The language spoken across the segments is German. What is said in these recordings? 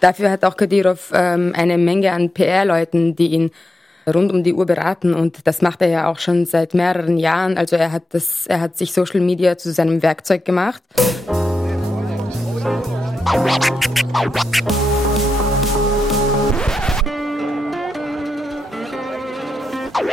Dafür hat auch Kadyrov ähm, eine Menge an PR-Leuten, die ihn rund um die Uhr beraten und das macht er ja auch schon seit mehreren Jahren. Also er hat das, er hat sich Social Media zu seinem Werkzeug gemacht.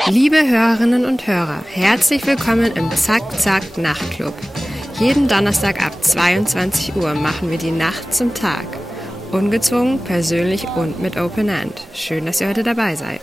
Liebe Hörerinnen und Hörer, herzlich willkommen im Zack Zack Nachtclub. Jeden Donnerstag ab 22 Uhr machen wir die Nacht zum Tag. Ungezwungen, persönlich und mit Open End. Schön, dass ihr heute dabei seid.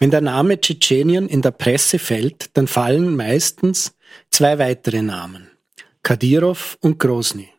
Wenn der Name Tschetschenien in der Presse fällt, dann fallen meistens zwei weitere Namen. Kadyrov und Grozny.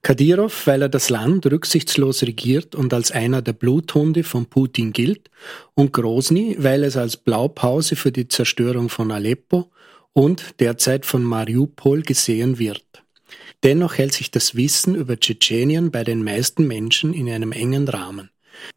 Kadyrov, weil er das Land rücksichtslos regiert und als einer der Bluthunde von Putin gilt, und Grozny, weil es als Blaupause für die Zerstörung von Aleppo und derzeit von Mariupol gesehen wird. Dennoch hält sich das Wissen über Tschetschenien bei den meisten Menschen in einem engen Rahmen.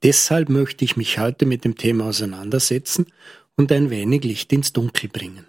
Deshalb möchte ich mich heute mit dem Thema auseinandersetzen und ein wenig Licht ins Dunkel bringen.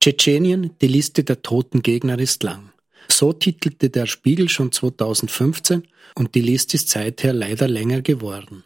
Tschetschenien, die Liste der toten Gegner ist lang. So titelte der Spiegel schon 2015 und die Liste ist seither leider länger geworden.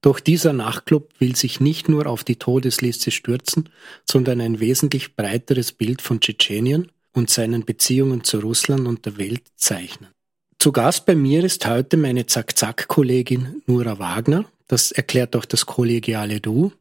Doch dieser Nachtclub will sich nicht nur auf die Todesliste stürzen, sondern ein wesentlich breiteres Bild von Tschetschenien und seinen Beziehungen zu Russland und der Welt zeichnen. Zu Gast bei mir ist heute meine Zack-Zack-Kollegin Nura Wagner. Das erklärt auch das kollegiale Du.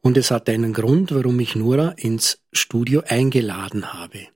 Und es hat einen Grund, warum ich Nura ins Studio eingeladen habe.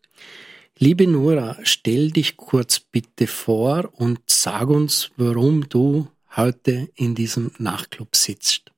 Liebe Nura, stell dich kurz bitte vor und sag uns, warum du heute in diesem Nachtclub sitzt.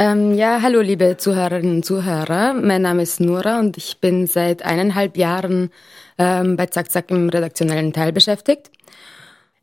Ähm, ja, hallo liebe Zuhörerinnen und Zuhörer. Mein Name ist Nura und ich bin seit eineinhalb Jahren ähm, bei Zack Zack im redaktionellen Teil beschäftigt.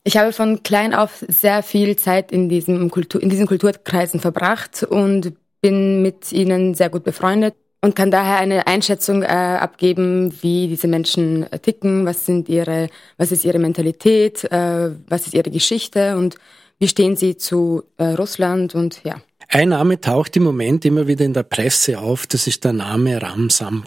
Ich habe von klein auf sehr viel Zeit in, diesem Kultur, in diesen Kulturkreisen verbracht und bin mit ihnen sehr gut befreundet und kann daher eine Einschätzung äh, abgeben, wie diese Menschen äh, ticken, was sind ihre, was ist ihre Mentalität, äh, was ist ihre Geschichte und wie stehen sie zu äh, Russland und ja. Ein Name taucht im Moment immer wieder in der Presse auf, das ist der Name Ramsam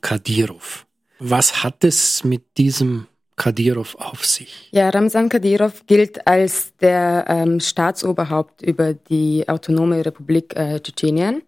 Kadyrov. Was hat es mit diesem Kadyrov auf sich? Ja, Ramzan Kadyrov gilt als der ähm, Staatsoberhaupt über die autonome Republik äh, Tschetschenien.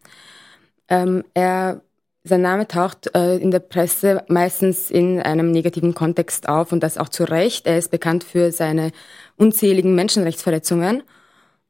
Ähm, er, sein Name taucht äh, in der Presse meistens in einem negativen Kontext auf und das auch zu Recht. Er ist bekannt für seine unzähligen Menschenrechtsverletzungen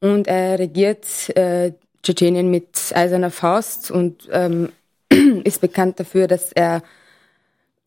und er regiert äh, Tschetschenien mit eiserner Faust und ähm, ist bekannt dafür, dass er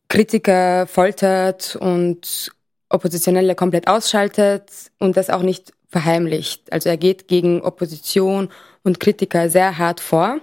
Kritiker foltert und Oppositionelle komplett ausschaltet und das auch nicht verheimlicht. Also er geht gegen Opposition und Kritiker sehr hart vor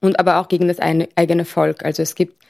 und aber auch gegen das eigene Volk. Also es gibt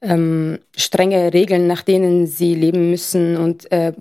ähm, strenge Regeln, nach denen sie leben müssen und äh,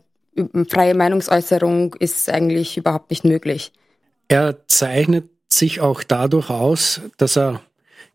freie Meinungsäußerung ist eigentlich überhaupt nicht möglich. Er zeichnet sich auch dadurch aus, dass er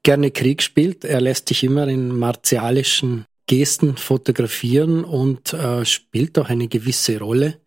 gerne Krieg spielt. Er lässt sich immer in martialischen Gesten fotografieren und äh, spielt auch eine gewisse Rolle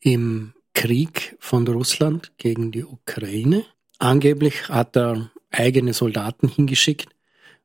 im Krieg von Russland gegen die Ukraine. Angeblich hat er eigene Soldaten hingeschickt.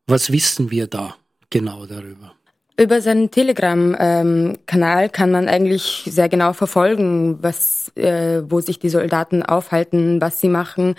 Was wissen wir da genau darüber? Über seinen Telegram-Kanal kann man eigentlich sehr genau verfolgen, was, äh, wo sich die Soldaten aufhalten, was sie machen.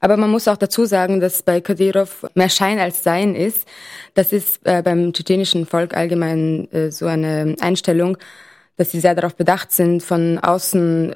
Aber man muss auch dazu sagen, dass bei Kadyrov mehr Schein als Sein ist. Das ist äh, beim tschetschenischen Volk allgemein äh, so eine Einstellung, dass sie sehr darauf bedacht sind, von außen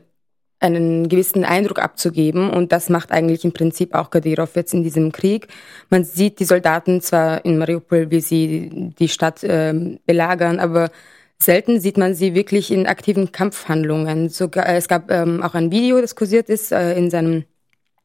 einen gewissen Eindruck abzugeben. Und das macht eigentlich im Prinzip auch Kadyrov jetzt in diesem Krieg. Man sieht die Soldaten zwar in Mariupol, wie sie die Stadt äh, belagern, aber selten sieht man sie wirklich in aktiven Kampfhandlungen. Sogar, es gab ähm, auch ein Video, das kursiert ist äh, in seinem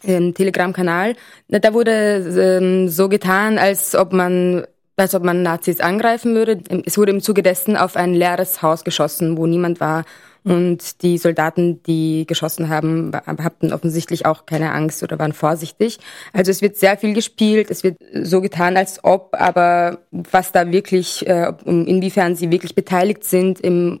im Telegram-Kanal. Da wurde ähm, so getan, als ob man als ob man Nazis angreifen würde. Es wurde im Zuge dessen auf ein leeres Haus geschossen, wo niemand war. Und die Soldaten, die geschossen haben, hatten offensichtlich auch keine Angst oder waren vorsichtig. Also es wird sehr viel gespielt, es wird so getan, als ob, aber was da wirklich, äh, inwiefern sie wirklich beteiligt sind im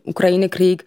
Ukraine-Krieg,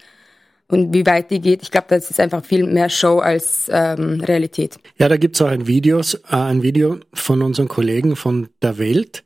und wie weit die geht. Ich glaube, das ist einfach viel mehr Show als ähm, Realität. Ja, da gibt's auch ein, Videos, äh, ein Video von unseren Kollegen von der Welt,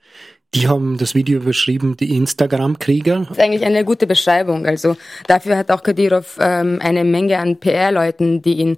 Die haben das Video überschrieben, die Instagram-Krieger. Das ist eigentlich eine gute Beschreibung. Also dafür hat auch Kadyrov ähm, eine Menge an PR-Leuten, die ihn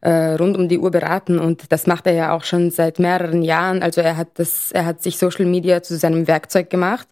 äh, rund um die Uhr beraten und das macht er ja auch schon seit mehreren Jahren. Also er hat das, er hat sich Social Media zu seinem Werkzeug gemacht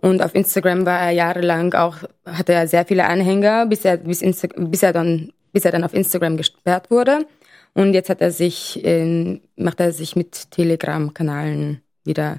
und auf Instagram war er jahrelang auch, hatte er sehr viele Anhänger, bis er, bis, Insta bis er dann, bis er dann auf Instagram gesperrt wurde. Und jetzt hat er sich, in, macht er sich mit Telegram-Kanalen wieder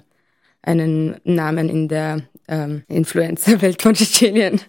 einen Namen in der ähm, Influencer-Welt von Tschetschenien.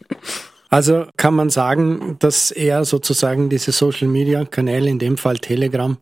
Also kann man sagen, dass er sozusagen diese Social-Media-Kanäle, in dem Fall Telegram,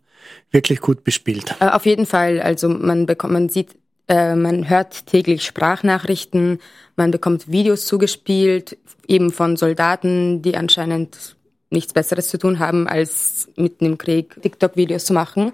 wirklich gut bespielt. Äh, auf jeden Fall. Also man bekommt, man sieht, äh, man hört täglich Sprachnachrichten, man bekommt Videos zugespielt, eben von Soldaten, die anscheinend nichts Besseres zu tun haben, als mitten im Krieg TikTok-Videos zu machen.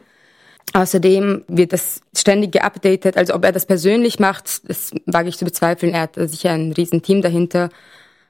Außerdem wird das ständig geupdatet. Also ob er das persönlich macht, das wage ich zu bezweifeln. Er hat sicher ein Riesenteam dahinter.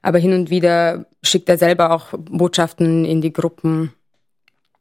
Aber hin und wieder schickt er selber auch Botschaften in die Gruppen.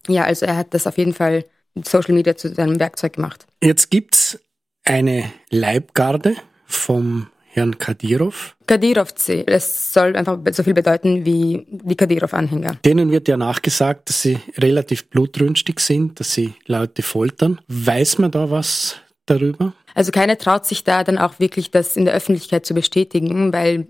Ja, also er hat das auf jeden Fall Social Media zu seinem Werkzeug gemacht. Jetzt gibt's eine Leibgarde vom Herrn Kadyrov. Kadyrov-C. Es soll einfach so viel bedeuten wie die Kadyrov-Anhänger. Denen wird ja nachgesagt, dass sie relativ blutrünstig sind, dass sie Leute foltern. Weiß man da was darüber? Also keiner traut sich da dann auch wirklich das in der Öffentlichkeit zu bestätigen, weil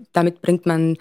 damit bringt man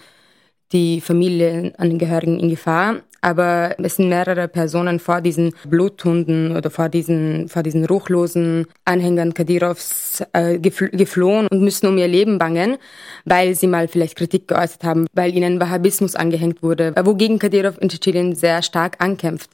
die Familienangehörigen in Gefahr. Aber es sind mehrere Personen vor diesen Bluthunden oder vor diesen, vor diesen ruchlosen Anhängern Kadirovs äh, geflohen und müssen um ihr Leben bangen, weil sie mal vielleicht Kritik geäußert haben, weil ihnen Wahhabismus angehängt wurde, wogegen Kadirov in Tschetschenien sehr stark ankämpft.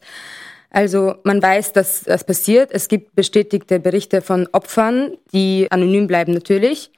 Also man weiß, dass das passiert. Es gibt bestätigte Berichte von Opfern, die anonym bleiben natürlich.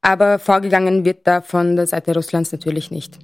Aber vorgegangen wird da von der Seite Russlands natürlich nicht.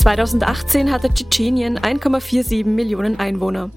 2018 hatte Tschetschenien 1,47 Millionen Einwohner.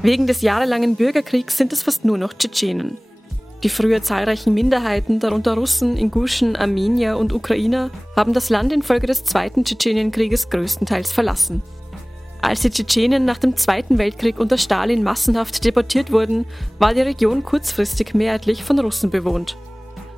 Wegen des jahrelangen Bürgerkriegs sind es fast nur noch Tschetschenen. Die früher zahlreichen Minderheiten, darunter Russen, Inguschen, Armenier und Ukrainer, haben das Land infolge des Zweiten Tschetschenienkrieges größtenteils verlassen. Als die Tschetschenen nach dem Zweiten Weltkrieg unter Stalin massenhaft deportiert wurden, war die Region kurzfristig mehrheitlich von Russen bewohnt.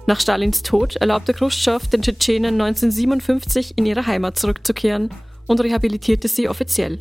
Nach Stalins Tod erlaubte Khrushchev den Tschetschenen 1957 in ihre Heimat zurückzukehren und rehabilitierte sie offiziell.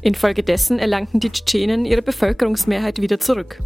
Infolgedessen erlangten die Tschetschenen ihre Bevölkerungsmehrheit wieder zurück.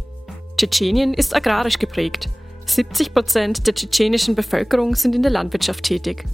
Tschetschenien ist agrarisch geprägt. 70 Prozent der tschetschenischen Bevölkerung sind in der Landwirtschaft tätig.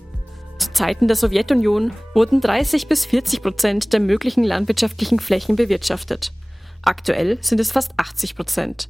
Zu Zeiten der Sowjetunion wurden 30 bis 40 Prozent der möglichen landwirtschaftlichen Flächen bewirtschaftet. Aktuell sind es fast 80 Prozent.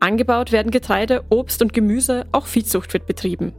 Angebaut werden Getreide, Obst und Gemüse, auch Viehzucht wird betrieben.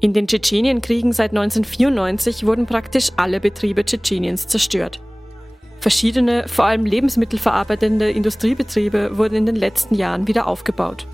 In den Tschetschenienkriegen seit 1994 wurden praktisch alle Betriebe Tschetscheniens zerstört. Verschiedene, vor allem lebensmittelverarbeitende Industriebetriebe wurden in den letzten Jahren wieder aufgebaut.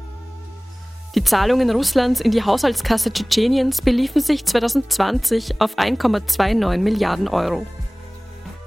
Die Zahlungen Russlands in die Haushaltskasse Tschetscheniens beliefen sich 2020 auf 1,29 Milliarden Euro.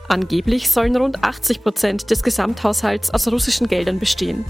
Angeblich sollen rund 80 Prozent des Gesamthaushalts aus russischen Geldern bestehen.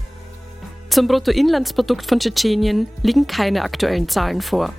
Zum Bruttoinlandsprodukt von Tschetschenien liegen keine aktuellen Zahlen vor.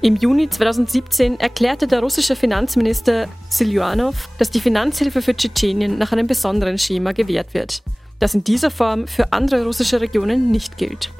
Im Juni 2017 erklärte der russische Finanzminister Siljuanov, dass die Finanzhilfe für Tschetschenien nach einem besonderen Schema gewährt wird, das in dieser Form für andere russische Regionen nicht gilt.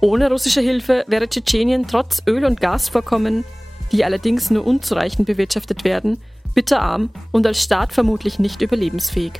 Ohne russische Hilfe wäre Tschetschenien trotz Öl- und Gasvorkommen, die allerdings nur unzureichend bewirtschaftet werden, bitterarm und als Staat vermutlich nicht überlebensfähig.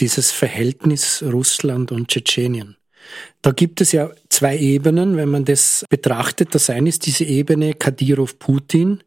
Dieses Verhältnis Russland und Tschetschenien. Da gibt es ja zwei Ebenen, wenn man das betrachtet. Das eine ist diese Ebene Kadyrov-Putin.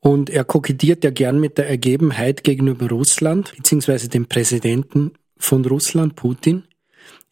Und er kokettiert ja gern mit der Ergebenheit gegenüber Russland, beziehungsweise dem Präsidenten von Russland, Putin.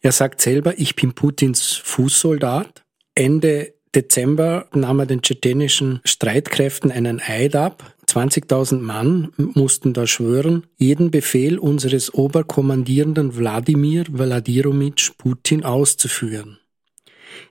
Er sagt selber, ich bin Putins Fußsoldat. Ende Dezember nahm er den tschetschenischen Streitkräften einen Eid ab. 20.000 Mann mussten da schwören, jeden Befehl unseres Oberkommandierenden Wladimir Wladiromitsch Putin auszuführen.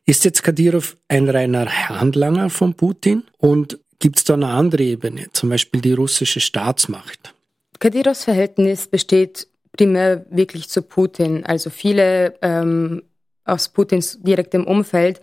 Ist jetzt Kadyrov ein reiner Handlanger von Putin und gibt es da eine andere Ebene, zum Beispiel die russische Staatsmacht? Kadyrovs Verhältnis besteht primär wirklich zu Putin. Also viele ähm, aus Putins direktem Umfeld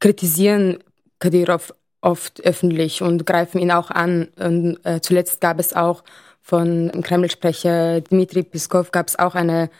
kritisieren Kadyrov oft öffentlich und greifen ihn auch an. Und äh, zuletzt gab es auch von Kreml-Sprecher Dmitri Piskov gab es auch eine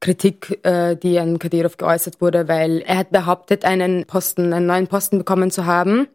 Kritik, äh, die an Kadyrov geäußert wurde, weil er hat behauptet, einen Posten, einen neuen Posten bekommen zu haben,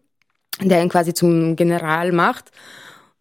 der ihn quasi zum General macht.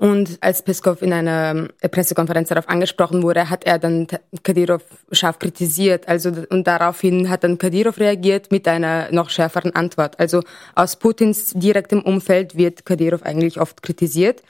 Und als Peskov in einer äh, Pressekonferenz darauf angesprochen wurde, hat er dann Kadyrov scharf kritisiert. Also, und daraufhin hat dann Kadyrov reagiert mit einer noch schärferen Antwort. Also aus Putins direktem Umfeld wird Kadyrov eigentlich oft kritisiert.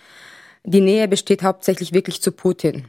Die Nähe besteht hauptsächlich wirklich zu Putin.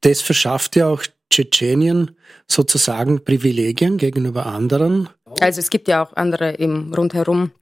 Das verschafft ja auch Tschetschenien sozusagen Privilegien gegenüber anderen. Also es gibt ja auch andere im rundherum,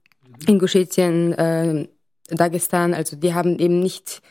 Ingushetien, äh, Dagestan, also die haben eben nicht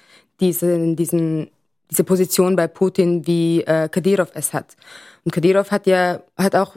diese, diesen, diese Position bei Putin, wie äh, Kadyrov es hat. Und Kadyrov hat ja hat auch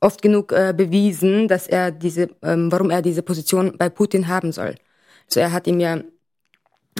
oft genug äh, bewiesen, dass er diese, ähm, warum er diese Position bei Putin haben soll. Also er hat ihm ja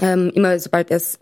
ähm, immer, sobald es,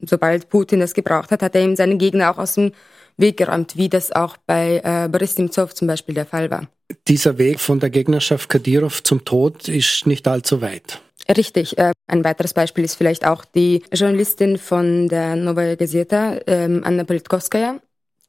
sobald Putin das gebraucht hat, hat er ihm seine Gegner auch aus dem Weg geräumt, wie das auch bei äh, Boris Nemtsov zum Beispiel der Fall war. Dieser Weg von der Gegnerschaft Kadyrov zum Tod ist nicht allzu weit. Richtig. Äh, ein weiteres Beispiel ist vielleicht auch die Journalistin von der Novaya Gazeta, ähm, Anna Politkovskaya,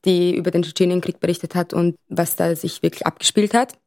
die über den Tschetschenienkrieg berichtet hat und was da sich wirklich abgespielt hat.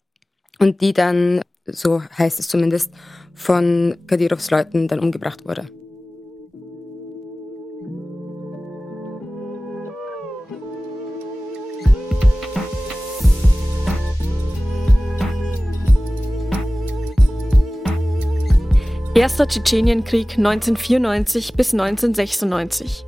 Und die dann, so heißt es zumindest, von Kadyrovs Leuten dann umgebracht wurde. Erster Tschetschenienkrieg 1994 bis 1996.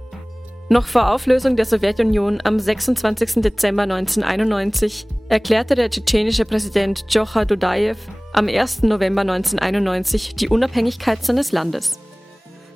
Noch vor Auflösung der Sowjetunion am 26. Dezember 1991 erklärte der tschetschenische Präsident Djokhar Dudayev am 1. November 1991 die Unabhängigkeit seines Landes.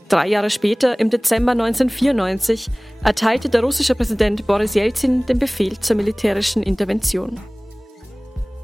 Drei Jahre später, im Dezember 1994, erteilte der russische Präsident Boris Jelzin den Befehl zur militärischen Intervention.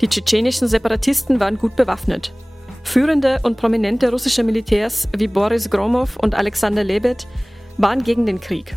Die tschetschenischen Separatisten waren gut bewaffnet Führende und prominente russische Militärs wie Boris Gromov und Alexander Lebed waren gegen den Krieg.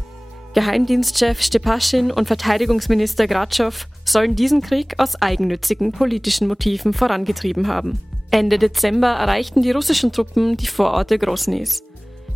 Geheimdienstchef Stepaschin und Verteidigungsminister Gratschow sollen diesen Krieg aus eigennützigen politischen Motiven vorangetrieben haben. Ende Dezember erreichten die russischen Truppen die Vororte Grosnys.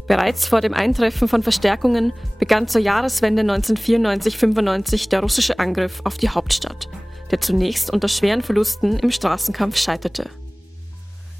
Bereits vor dem Eintreffen von Verstärkungen begann zur Jahreswende 1994-95 der russische Angriff auf die Hauptstadt, der zunächst unter schweren Verlusten im Straßenkampf scheiterte.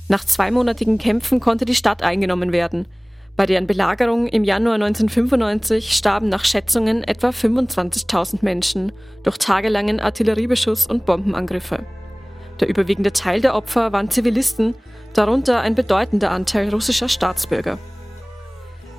Nach zweimonatigen Kämpfen konnte die Stadt eingenommen werden. Bei deren Belagerung im Januar 1995 starben nach Schätzungen etwa 25.000 Menschen durch tagelangen Artilleriebeschuss und Bombenangriffe. Der überwiegende Teil der Opfer waren Zivilisten, darunter ein bedeutender Anteil russischer Staatsbürger.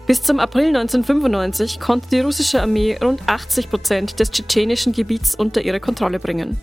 Bis zum April 1995 konnte die russische Armee rund 80 Prozent des tschetschenischen Gebiets unter ihre Kontrolle bringen.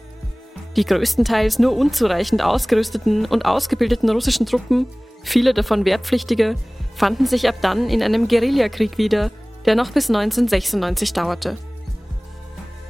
Die größtenteils nur unzureichend ausgerüsteten und ausgebildeten russischen Truppen, viele davon Wehrpflichtige, fanden sich ab dann in einem Guerillakrieg wieder, der noch bis 1996 dauerte.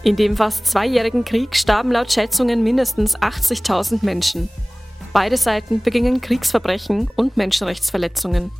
In dem fast zweijährigen Krieg starben laut Schätzungen mindestens 80.000 Menschen. Beide Seiten begingen Kriegsverbrechen und Menschenrechtsverletzungen.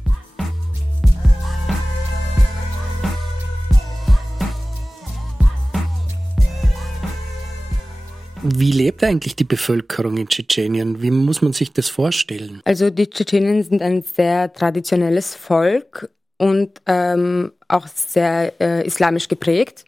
Wie lebt eigentlich die Bevölkerung in Tschetschenien? Wie muss man sich das vorstellen? Also die Tschetschenen sind ein sehr traditionelles Volk und ähm, auch sehr äh, islamisch geprägt.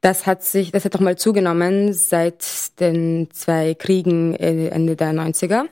Das hat sich, das hat auch mal zugenommen seit den zwei Kriegen äh, Ende der 90er.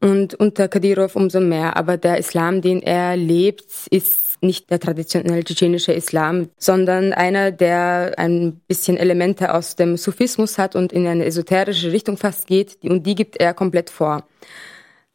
Und unter Kadyrov umso mehr. Aber der Islam, den er lebt, ist nicht der traditionelle tschetschenische Islam, sondern einer, der ein bisschen Elemente aus dem Sufismus hat und in eine esoterische Richtung fast geht, und die gibt er komplett vor.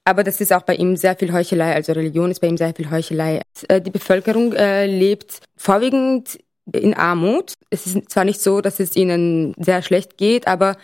Aber das ist auch bei ihm sehr viel Heuchelei, also Religion ist bei ihm sehr viel Heuchelei. Äh, die Bevölkerung äh, lebt vorwiegend in Armut. Es ist zwar nicht so, dass es ihnen sehr schlecht geht, aber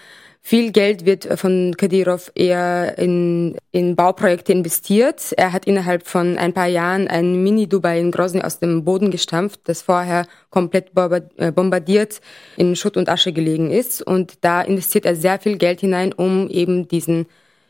Viel Geld wird von Kadyrov eher in, in Bauprojekte investiert. Er hat innerhalb von ein paar Jahren ein Mini-Dubai in Grozny aus dem Boden gestampft, das vorher komplett äh, bombardiert in Schutt und Asche gelegen ist. Und da investiert er sehr viel Geld hinein, um eben diesen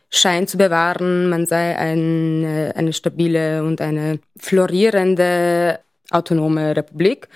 Schein zu bewahren, man sei eine, eine stabile und eine florierende autonome Republik.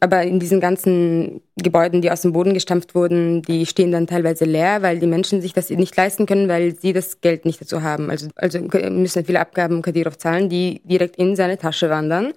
Aber in diesen ganzen Gebäuden, die aus dem Boden gestampft wurden, die stehen dann teilweise leer, weil die Menschen sich das nicht leisten können, weil sie das Geld nicht dazu haben. Also, also müssen viele Abgaben Kadyrov zahlen, die direkt in seine Tasche wandern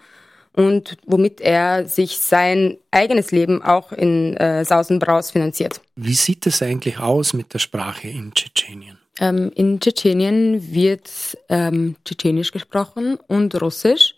und womit er sich sein eigenes Leben auch in äh, Sausenbraus finanziert. Wie sieht es eigentlich aus mit der Sprache in Tschetschenien? Ähm, in Tschetschenien wird ähm, Tschetschenisch gesprochen und Russisch.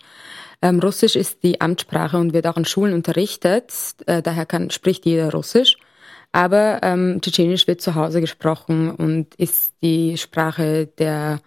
Ähm, Russisch ist die Amtssprache und wird auch in Schulen unterrichtet. Äh, daher kann, spricht jeder Russisch. Aber ähm, Tschetschenisch wird zu Hause gesprochen und ist die Sprache der,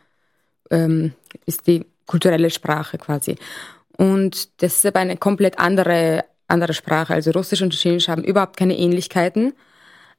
ähm, ist die kulturelle Sprache quasi. Und das ist aber eine komplett andere, andere Sprache. Also Russisch und Tschetschenisch haben überhaupt keine Ähnlichkeiten.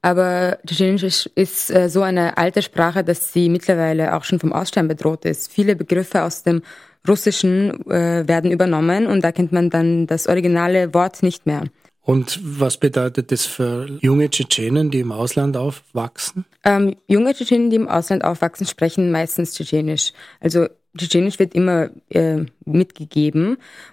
Aber Tschetschenisch ist, ist äh, so eine alte Sprache, dass sie mittlerweile auch schon vom Aussterben bedroht ist. Viele Begriffe aus dem Russischen äh, werden übernommen und da kennt man dann das originale Wort nicht mehr. Und was bedeutet das für junge Tschetschenen, die im Ausland aufwachsen? Ähm, junge Tschetschenen, die im Ausland aufwachsen, sprechen meistens Tschetschenisch. Also Tschetschenisch wird immer äh, mitgegeben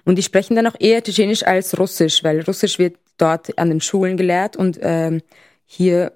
und die sprechen dann auch eher Tschetschenisch als Russisch, weil Russisch wird dort an den Schulen gelehrt und äh, hier,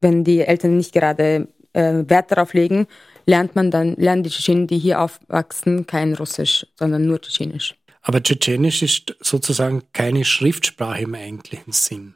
wenn die Eltern nicht gerade äh, Wert darauf legen, lernt man dann, lernen die Tschetschenen, die hier aufwachsen, kein Russisch, sondern nur Tschetschenisch. Aber Tschetschenisch ist sozusagen keine Schriftsprache im eigentlichen Sinn.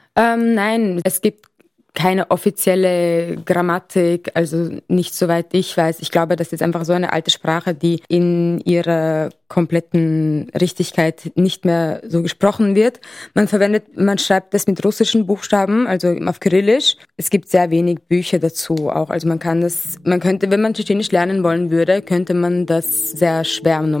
Ähm, nein, es gibt keine offizielle Grammatik, also nicht soweit ich weiß. Ich glaube, das ist einfach so eine alte Sprache, die in ihrer kompletten Richtigkeit nicht mehr so gesprochen wird. Man verwendet, man schreibt das mit russischen Buchstaben, also auf Kyrillisch. Es gibt sehr wenig Bücher dazu auch. Also man kann das, man könnte, wenn man Tschetschenisch lernen wollen würde, könnte man das sehr schwer nur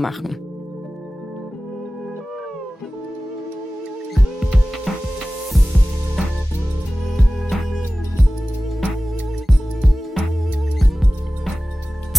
machen.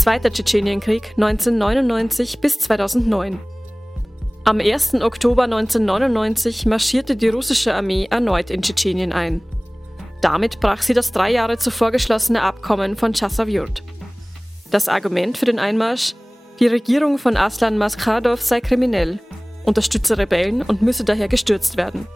Zweiter Tschetschenienkrieg 1999 bis 2009. Am 1. Oktober 1999 marschierte die russische Armee erneut in Tschetschenien ein. Damit brach sie das drei Jahre zuvor geschlossene Abkommen von Chassavyurt. Das Argument für den Einmarsch? Die Regierung von Aslan Maskadov sei kriminell, unterstütze Rebellen und müsse daher gestürzt werden.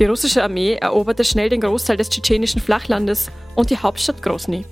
Die russische Armee eroberte schnell den Großteil des tschetschenischen Flachlandes und die Hauptstadt Grozny.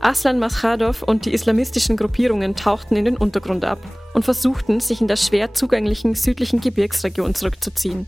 Aslan Maschadov und die islamistischen Gruppierungen tauchten in den Untergrund ab und versuchten, sich in der schwer zugänglichen südlichen Gebirgsregion zurückzuziehen.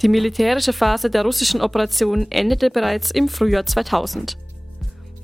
Die militärische Phase der russischen Operation endete bereits im Frühjahr 2000.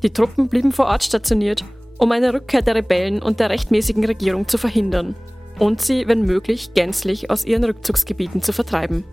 Die Truppen blieben vor Ort stationiert, um eine Rückkehr der Rebellen und der rechtmäßigen Regierung zu verhindern und sie, wenn möglich, gänzlich aus ihren Rückzugsgebieten zu vertreiben.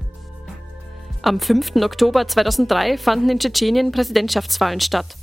Am 5. Oktober 2003 fanden in Tschetschenien Präsidentschaftswahlen statt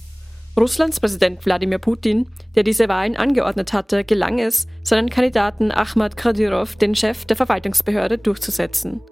Russlands Präsident Wladimir Putin, der diese Wahlen angeordnet hatte, gelang es, seinen Kandidaten Ahmad Kadyrov, den Chef der Verwaltungsbehörde, durchzusetzen.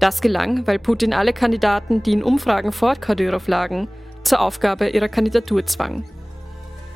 Das gelang, weil Putin alle Kandidaten, die in Umfragen vor Kadyrov lagen, zur Aufgabe ihrer Kandidatur zwang.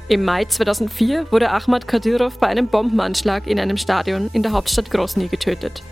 Im Mai 2004 wurde Ahmad Kadyrov bei einem Bombenanschlag in einem Stadion in der Hauptstadt Grozny getötet.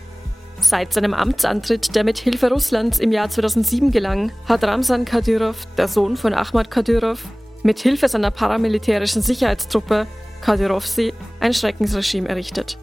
Seit seinem Amtsantritt, der mit Hilfe Russlands im Jahr 2007 gelang, hat Ramsan Kadyrov, der Sohn von Ahmad Kadyrov, mit Hilfe seiner paramilitärischen Sicherheitstruppe Kadyrovsi ein Schreckensregime errichtet.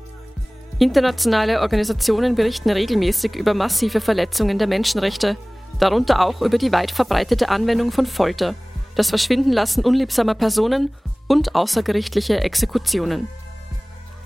Internationale Organisationen berichten regelmäßig über massive Verletzungen der Menschenrechte, darunter auch über die weit verbreitete Anwendung von Folter, das Verschwindenlassen unliebsamer Personen und außergerichtliche Exekutionen.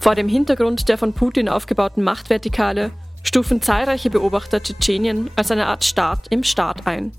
Vor dem Hintergrund der von Putin aufgebauten Machtvertikale stufen zahlreiche Beobachter Tschetschenien als eine Art Staat im Staat ein.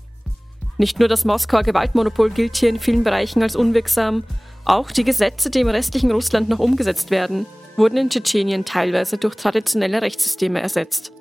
Nicht nur das Moskauer Gewaltmonopol gilt hier in vielen Bereichen als unwirksam, auch die Gesetze, die im restlichen Russland noch umgesetzt werden, wurden in Tschetschenien teilweise durch traditionelle Rechtssysteme ersetzt.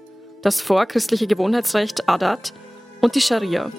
Das vorchristliche Gewohnheitsrecht Adat und die Scharia.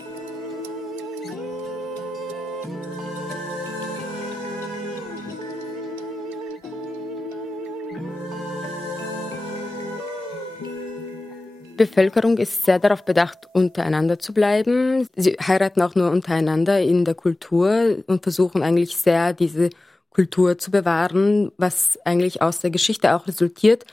Bevölkerung ist sehr darauf bedacht, untereinander zu bleiben. Sie heiraten auch nur untereinander in der Kultur und versuchen eigentlich sehr, diese Kultur zu bewahren, was eigentlich aus der Geschichte auch resultiert,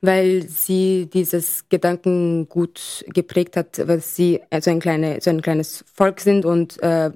weil sie dieses Gedanken gut geprägt hat, was sie also ein, kleine, so ein kleines Volk sind und äh,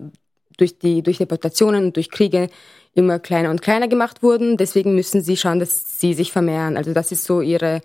durch die durch Deportationen und durch Kriege immer kleiner und kleiner gemacht wurden. Deswegen müssen sie schauen, dass sie sich vermehren. Also das ist so ihre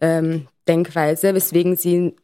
ähm, Denkweise, weswegen sie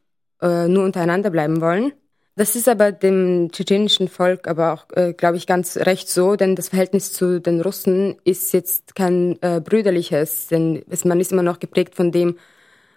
äh, nur untereinander bleiben wollen. Das ist aber dem tschetschenischen Volk aber auch, äh, glaube ich, ganz recht so, denn das Verhältnis zu den Russen ist jetzt kein äh, brüderliches, denn es, man ist immer noch geprägt von dem,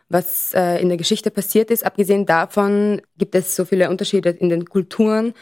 was äh, in der Geschichte passiert ist. Abgesehen davon gibt es so viele Unterschiede in den Kulturen,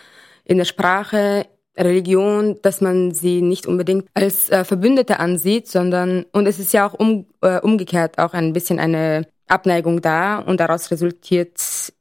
in der Sprache, Religion, dass man sie nicht unbedingt als äh, Verbündete ansieht, sondern und es ist ja auch um, äh, umgekehrt auch ein bisschen eine Abneigung da und daraus resultiert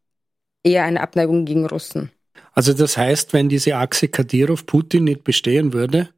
eher eine Abneigung gegen Russen. Also das heißt, wenn diese Achse Kadyrov-Putin nicht bestehen würde,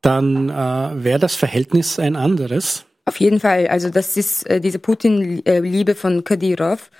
dann äh, wäre das Verhältnis ein anderes. Auf jeden Fall. Also das ist äh, diese Putin-Liebe von Kadyrov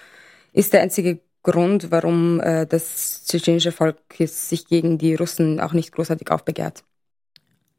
ist der einzige Grund, warum äh, das tschetschenische Volk sich gegen die Russen auch nicht großartig aufbegehrt.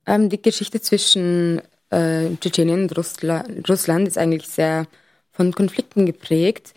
Ähm, die Geschichte zwischen äh, Tschetschenien und Russla Russland ist eigentlich sehr von Konflikten geprägt.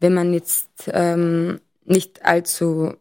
Wenn man jetzt ähm, nicht allzu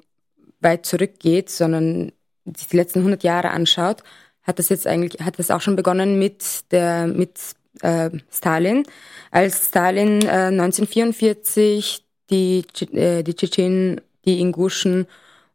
weit zurückgeht, sondern sich die letzten 100 Jahre anschaut, hat das jetzt eigentlich, hat das auch schon begonnen mit der, mit äh, Stalin. Als Stalin äh, 1944 die, äh, die Tschetschenen, die Inguschen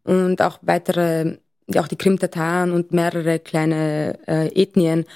und auch weitere, auch die Krim-Tataren und mehrere kleine äh, Ethnien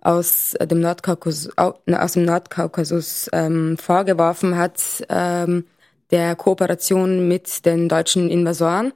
aus dem Nordkaukasus, aus dem Nordkaukasus ähm, vorgeworfen hat, ähm, der Kooperation mit den deutschen Invasoren,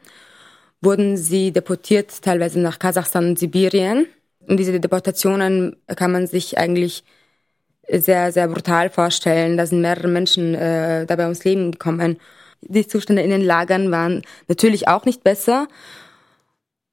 wurden sie deportiert, teilweise nach Kasachstan und Sibirien. Und diese Deportationen kann man sich eigentlich sehr, sehr brutal vorstellen. Da sind mehrere Menschen äh, dabei ums Leben gekommen. Die Zustände in den Lagern waren natürlich auch nicht besser.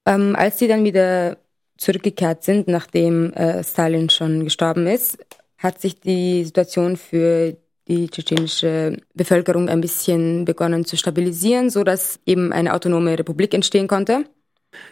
Ähm, als sie dann wieder zurückgekehrt sind, nachdem äh, Stalin schon gestorben ist, hat sich die Situation für die tschetschenische Bevölkerung ein bisschen begonnen zu stabilisieren, so dass eben eine autonome Republik entstehen konnte.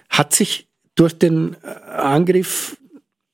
Hat sich durch den äh, Angriff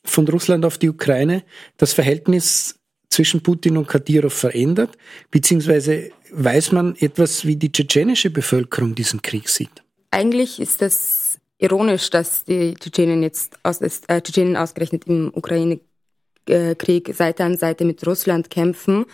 von Russland auf die Ukraine das Verhältnis zwischen Putin und Kadyrov verändert? Beziehungsweise weiß man etwas, wie die tschetschenische Bevölkerung diesen Krieg sieht? Eigentlich ist das ironisch, dass die Tschetschenen jetzt aus, äh, Tschetschenen ausgerechnet im Ukraine-Krieg Seite an Seite mit Russland kämpfen,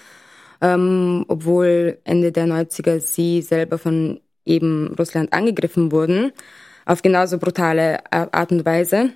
ähm, obwohl Ende der 90er sie selber von eben Russland angegriffen wurden, auf genauso brutale Art und Weise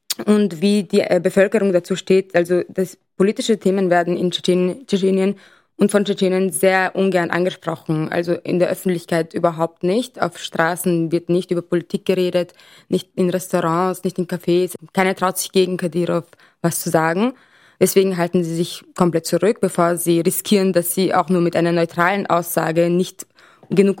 und wie die äh, Bevölkerung dazu steht. Also das, politische Themen werden in Tschetschenien und von Tschetschenen sehr ungern angesprochen. Also in der Öffentlichkeit überhaupt nicht. Auf Straßen wird nicht über Politik geredet, nicht in Restaurants, nicht in Cafés. Keiner traut sich gegen Kadyrov was zu sagen. Deswegen halten sie sich komplett zurück, bevor sie riskieren, dass sie auch nur mit einer neutralen Aussage nicht genug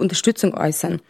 Unterstützung äußern.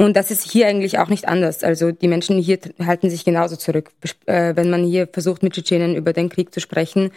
Und das ist hier eigentlich auch nicht anders. Also die Menschen hier halten sich genauso zurück. Äh, wenn man hier versucht, mit Tschetschenen über den Krieg zu sprechen,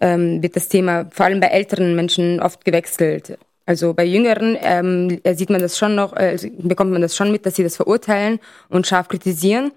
ähm, wird das Thema vor allem bei älteren Menschen oft gewechselt. Also bei Jüngeren ähm, sieht man das schon noch, äh, bekommt man das schon mit, dass sie das verurteilen und scharf kritisieren.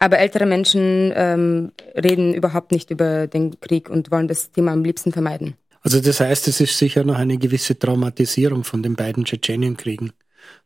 Aber ältere Menschen ähm, reden überhaupt nicht über den Krieg und wollen das Thema am liebsten vermeiden. Also das heißt, es ist sicher noch eine gewisse Traumatisierung von den beiden Tschetschenienkriegen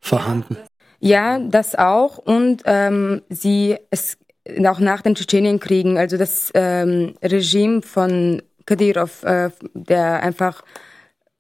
vorhanden. Ja, das auch. Und ähm, sie, es, auch nach den Tschetschenienkriegen, also das ähm, Regime von Kadyrov, äh, der einfach,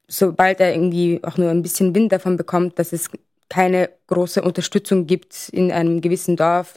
sobald er irgendwie auch nur ein bisschen Wind davon bekommt, dass es keine große Unterstützung gibt in einem gewissen Dorf,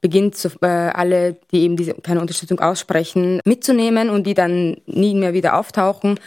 beginnt so, äh, alle, die eben diese keine Unterstützung aussprechen, mitzunehmen und die dann nie mehr wieder auftauchen.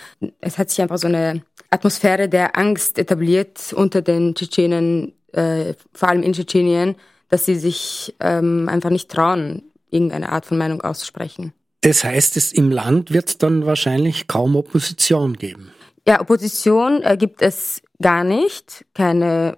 Es hat sich einfach so eine Atmosphäre der Angst etabliert unter den Tschetschenen, äh, vor allem in Tschetschenien, dass sie sich ähm, einfach nicht trauen, irgendeine Art von Meinung auszusprechen. Das heißt, es im Land wird dann wahrscheinlich kaum Opposition geben. Ja, Opposition äh, gibt es gar nicht. Keine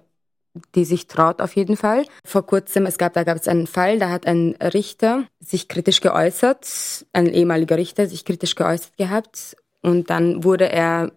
die sich traut auf jeden Fall. Vor kurzem, es gab, da gab es einen Fall, da hat ein Richter sich kritisch geäußert, ein ehemaliger Richter sich kritisch geäußert gehabt und dann wurde er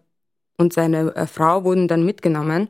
und seine äh, Frau wurden dann mitgenommen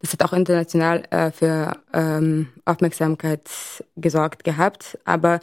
Das hat auch international äh, für ähm, Aufmerksamkeit gesorgt gehabt. Aber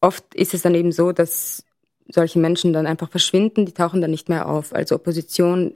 oft ist es dann eben so, dass solche Menschen dann einfach verschwinden, die tauchen dann nicht mehr auf. Also Opposition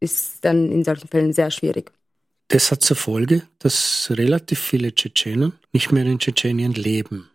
ist dann in solchen Fällen sehr schwierig. Das hat zur Folge, dass relativ viele Tschetschenen nicht mehr in Tschetschenien leben.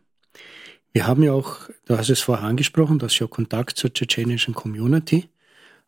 Wir haben ja auch, du hast es vorher angesprochen, du hast ja Kontakt zur tschetschenischen Community.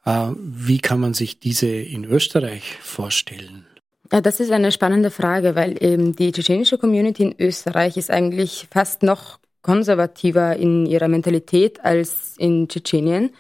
Äh, wie kann man sich diese in Österreich vorstellen? Ja, das ist eine spannende Frage, weil eben die tschetschenische Community in Österreich ist eigentlich fast noch konservativer in ihrer Mentalität als in Tschetschenien.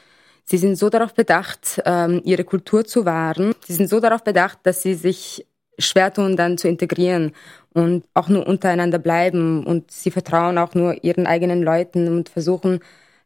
Sie sind so darauf bedacht, ähm, ihre Kultur zu wahren. Sie sind so darauf bedacht, dass sie sich schwer tun, dann zu integrieren und auch nur untereinander bleiben. Und sie vertrauen auch nur ihren eigenen Leuten und versuchen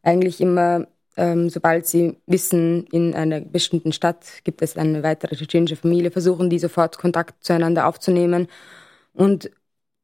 eigentlich immer, ähm, sobald sie wissen, in einer bestimmten Stadt gibt es eine weitere tschetschenische Familie, versuchen die sofort Kontakt zueinander aufzunehmen. Und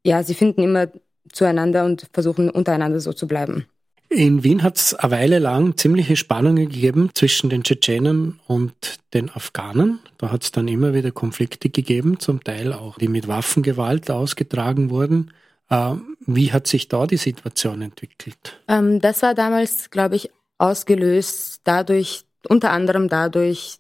ja, sie finden immer zueinander und versuchen untereinander so zu bleiben. In Wien hat es eine Weile lang ziemliche Spannungen gegeben zwischen den Tschetschenen und den Afghanen. Da hat es dann immer wieder Konflikte gegeben, zum Teil auch, die mit Waffengewalt ausgetragen wurden. Äh, wie hat sich da die Situation entwickelt? Ähm, das war damals, glaube ich, ausgelöst dadurch, unter anderem dadurch,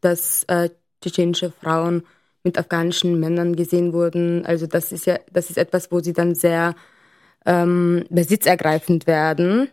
dass äh, tschetschenische Frauen mit afghanischen Männern gesehen wurden. Also das ist ja, das ist etwas, wo sie dann sehr ähm, besitzergreifend werden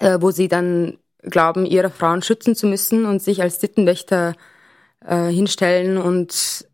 äh, wo sie dann glauben, ihre Frauen schützen zu müssen und sich als Sittenwächter äh, hinstellen und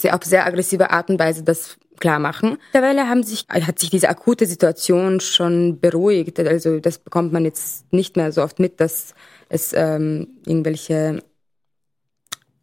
sie auf sehr aggressive Art und Weise das klar machen. Mittlerweile haben sich, hat sich diese akute Situation schon beruhigt. Also das bekommt man jetzt nicht mehr so oft mit, dass es ähm, irgendwelche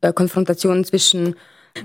äh, Konfrontationen zwischen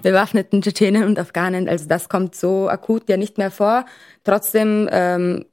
bewaffneten Tschetschenen und Afghanen, also das kommt so akut ja nicht mehr vor. Trotzdem ähm,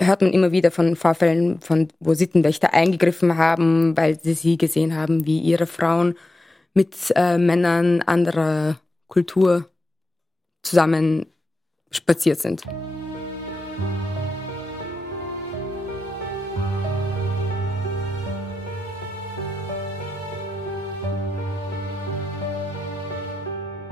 hört man immer wieder von Vorfällen, von wo Sittenwächter eingegriffen haben, weil sie sie gesehen haben, wie ihre Frauen mit äh, Männern anderer Kultur zusammen spaziert sind.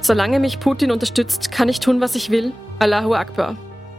Solange mich Putin unterstützt, kann ich tun, was ich will. Allahu Akbar.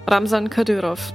Ramsan Kadyrov.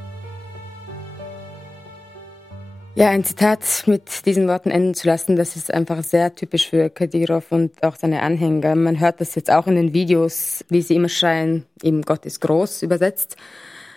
Ja, ein Zitat mit diesen Worten enden zu lassen, das ist einfach sehr typisch für Kadyrov und auch seine Anhänger. Man hört das jetzt auch in den Videos, wie sie immer schreien, eben Gott ist groß übersetzt.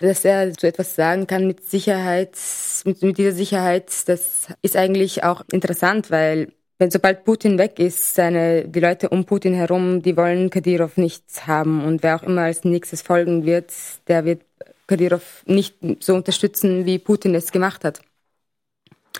Dass er so etwas sagen kann mit Sicherheit, mit, mit dieser Sicherheit, das ist eigentlich auch interessant, weil wenn sobald Putin weg ist, seine, die Leute um Putin herum, die wollen Kadyrov nichts haben und wer auch immer als nächstes folgen wird, der wird Kadyrov nicht so unterstützen, wie Putin es gemacht hat.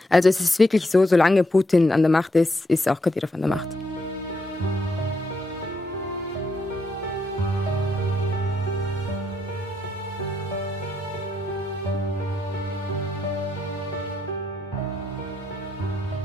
Also es ist wirklich so, solange Putin an der Macht ist, ist auch Kadyrov an der Macht.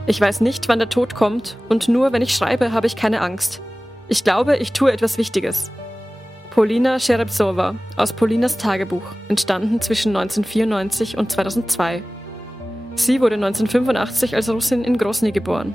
Ich weiß nicht, wann der Tod kommt, und nur wenn ich schreibe, habe ich keine Angst. Ich glaube, ich tue etwas Wichtiges. Polina Scherepsova aus Polinas Tagebuch, entstanden zwischen 1994 und 2002. Sie wurde 1985 als Russin in Grosny geboren.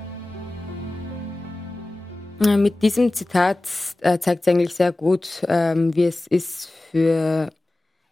Mit diesem Zitat äh, zeigt es eigentlich sehr gut, ähm, wie es ist für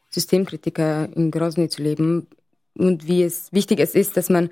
Systemkritiker in Grosny zu leben und wie es wichtig es ist, dass man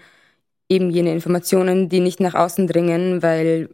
eben jene Informationen, die nicht nach außen dringen, weil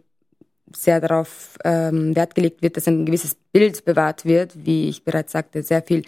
sehr darauf ähm, Wert gelegt wird, dass ein gewisses Bild bewahrt wird, wie ich bereits sagte, sehr viel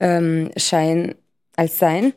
ähm, Schein als Sein.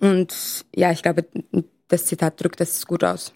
Und ja, ich glaube, das Zitat drückt das gut aus.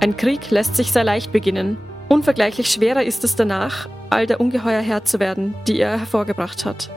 Ein Krieg lässt sich sehr leicht beginnen. Unvergleichlich schwerer ist es danach, all der Ungeheuer Herr zu werden, die er hervorgebracht hat.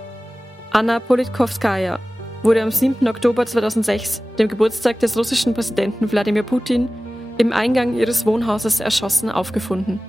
Anna Politkovskaya wurde am 7. Oktober 2006, dem Geburtstag des russischen Präsidenten Wladimir Putin, im Eingang ihres Wohnhauses erschossen aufgefunden.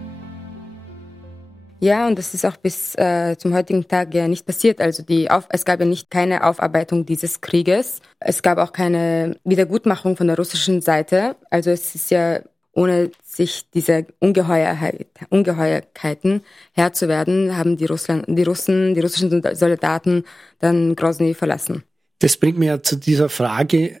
Ja, und das ist auch bis äh, zum heutigen Tag ja nicht passiert. Also die Auf es gab ja nicht keine Aufarbeitung dieses Krieges. Es gab auch keine Wiedergutmachung von der russischen Seite. Also es ist ja ohne sich dieser Ungeheuerheit, Ungeheuerkeiten Herr zu werden, haben die, Russland, die Russen, die russischen Soldaten dann Grozny verlassen. Das bringt mir ja zu dieser Frage,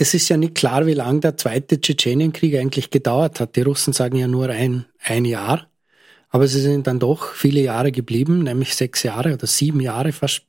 es ist ja nicht klar, wie lange der zweite Tschetschenienkrieg eigentlich gedauert hat. Die Russen sagen ja nur ein, ein Jahr. Aber sie sind dann doch viele Jahre geblieben, nämlich sechs Jahre oder sieben Jahre fast.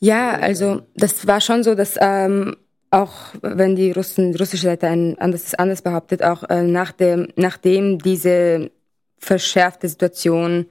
Ja, also das war schon so, dass ähm, auch wenn die Russen, die russische Seite ein anderes, anders behauptet, auch äh, nach dem, nachdem diese verschärfte Situation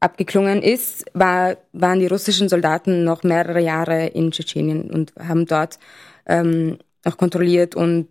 abgeklungen ist, war, waren die russischen Soldaten noch mehrere Jahre in Tschetschenien und haben dort ähm, noch kontrolliert und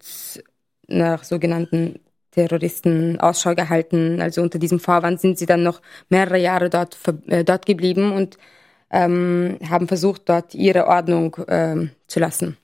nach sogenannten Terroristen Ausschau gehalten. Also unter diesem Vorwand sind sie dann noch mehrere Jahre dort, äh, dort geblieben und ähm, haben versucht, dort ihre Ordnung äh, zu lassen.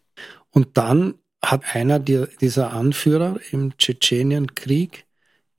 Und dann hat einer dieser Anführer im Tschetschenienkrieg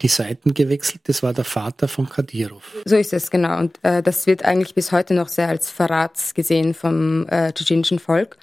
die Seiten gewechselt. Das war der Vater von Kadyrov. So ist es, genau. Und äh, das wird eigentlich bis heute noch sehr als Verrat gesehen vom äh, tschetschenischen Volk,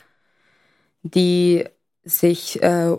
die sich äh,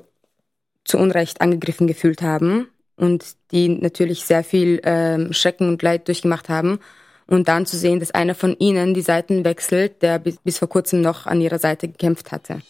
zu Unrecht angegriffen gefühlt haben und die natürlich sehr viel äh, Schrecken und Leid durchgemacht haben. Und dann zu sehen, dass einer von ihnen die Seiten wechselt, der bis, bis vor kurzem noch an ihrer Seite gekämpft hatte.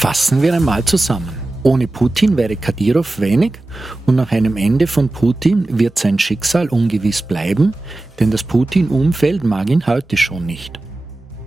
Fassen wir einmal zusammen. Ohne Putin wäre Kadyrov wenig und nach einem Ende von Putin wird sein Schicksal ungewiss bleiben, denn das Putin-Umfeld mag ihn heute schon nicht.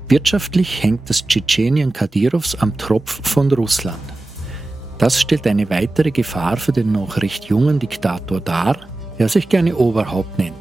Wirtschaftlich hängt das Tschetschenien Kadyrovs am Tropf von Russland. Das stellt eine weitere Gefahr für den noch recht jungen Diktator dar, der sich gerne Oberhaupt nennt.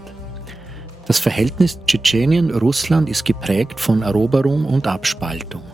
Das Verhältnis Tschetschenien-Russland ist geprägt von Eroberung und Abspaltung.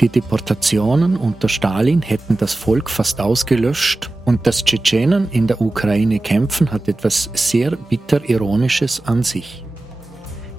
Die Deportationen unter Stalin hätten das Volk fast ausgelöscht und das Tschetschenen in der Ukraine kämpfen hat etwas sehr bitter Ironisches an sich.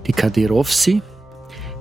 Die Kadyrovsi,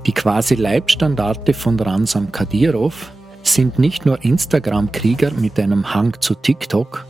die quasi Leibstandarte von Ransam Kadyrov, sind nicht nur Instagram-Krieger mit einem Hang zu TikTok,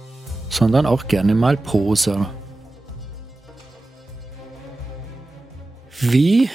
sondern auch gerne mal Poser. Wie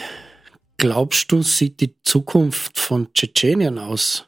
glaubst du, sieht die Zukunft von Tschetschenien aus?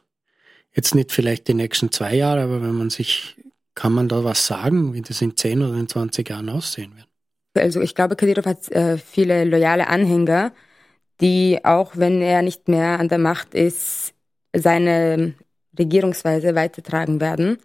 Jetzt nicht vielleicht die nächsten zwei Jahre, aber wenn man sich, kann man da was sagen, wie das in 10 oder in 20 Jahren aussehen wird? Also ich glaube, Kadyrov hat äh, viele loyale Anhänger, die auch wenn er nicht mehr an der Macht ist, seine Regierungsweise weitertragen werden.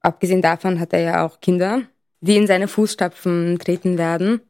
Abgesehen davon hat er ja auch Kinder, die in seine Fußstapfen treten werden.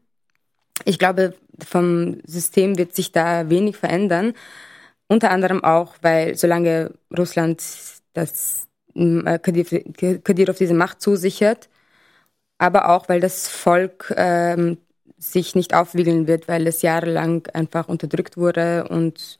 Ich glaube, vom System wird sich da wenig verändern. Unter anderem auch, weil solange Russland das äh, Kadyrov diese Macht zusichert, aber auch, weil das Volk ähm, sich nicht aufwiegeln wird, weil es jahrelang einfach unterdrückt wurde und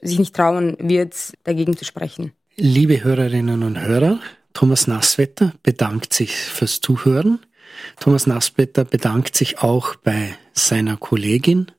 sich nicht trauen wird, dagegen zu sprechen. Liebe Hörerinnen und Hörer, Thomas Nasswetter bedankt sich fürs Zuhören. Thomas Nasswetter bedankt sich auch bei seiner Kollegin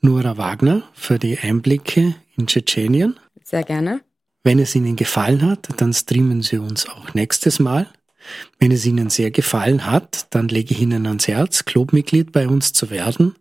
Nora Wagner für die Einblicke in Tschetschenien. Sehr gerne. Wenn es Ihnen gefallen hat, dann streamen Sie uns auch nächstes Mal. Wenn es Ihnen sehr gefallen hat, dann lege ich Ihnen ans Herz, Clubmitglied bei uns zu werden,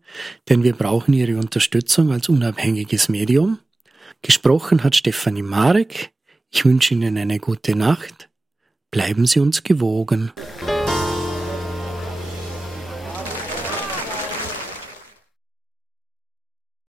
denn wir brauchen Ihre Unterstützung als unabhängiges Medium. Gesprochen hat Stefanie Marek. Ich wünsche Ihnen eine gute Nacht. Bleiben Sie uns gewogen.